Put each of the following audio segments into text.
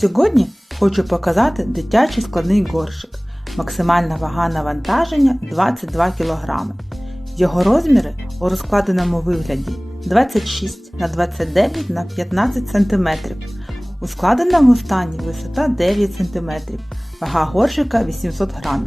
Сьогодні хочу показати дитячий складний горщик. Максимальна вага навантаження 22 кг. Його розміри у розкладеному вигляді 26 на 29 на 15 см. У складеному стані висота 9 см. Вага горщика 800 г.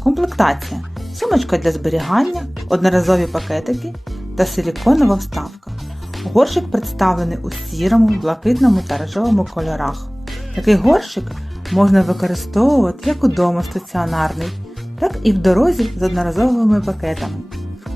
Комплектація. Сумочка для зберігання, одноразові пакетики та силіконова вставка. Горщик представлений у сірому, блакитному та рожевому кольорах. Такий горщик можна використовувати як удома стаціонарний, так і в дорозі з одноразовими пакетами.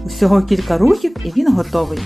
Усього кілька рухів і він готовий.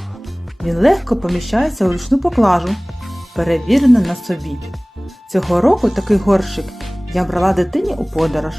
Він легко поміщається у ручну поклажу, перевірено на собі. Цього року такий горщик я брала дитині у подорож.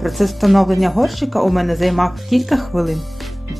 Процес встановлення горщика у мене займав кілька хвилин.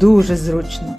Дуже зручно.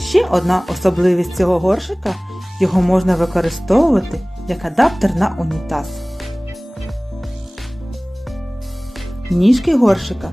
Ще одна особливість цього горщика його можна використовувати як адаптер на унітаз. Ніжки горщика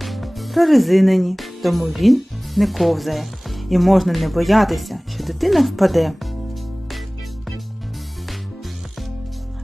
прорезинені, тому він не ковзає і можна не боятися, що дитина впаде.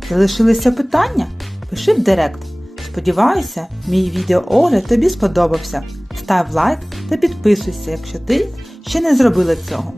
Залишилися питання? Пиши в директ. Сподіваюся, мій відеоогляд тобі сподобався. Став лайк та підписуйся, якщо ти ще не зробила цього.